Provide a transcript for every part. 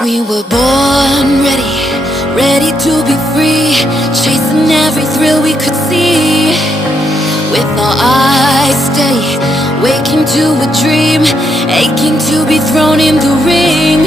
We were born ready, ready to be free Chasing every thrill we could see. With our eyes steady, waking to a dream Aching to be thrown in the ring.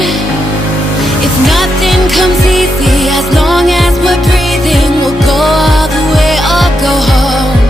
If nothing comes easy, as long as we're breathing We'll go all the way or go home.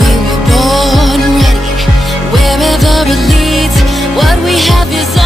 We were born ready, wherever it leads What we have is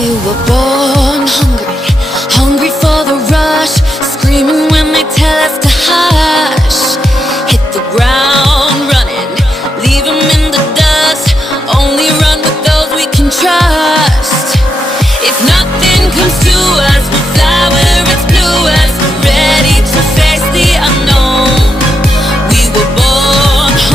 We were born hungry.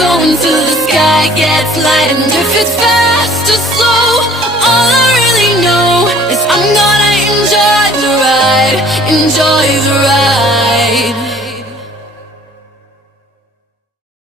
go until the sky gets light. And if it's fast or slow All I really know is I'm gonna enjoy the ride. Enjoy the ride.